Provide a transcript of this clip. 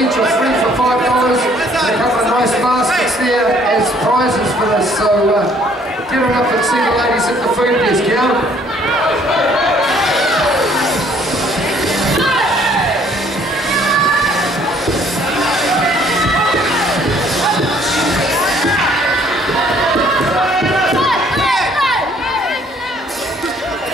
each or three for five dollars. A nice baskets there as prizes for this. So uh, get on up and see the ladies at the food desk, yeah?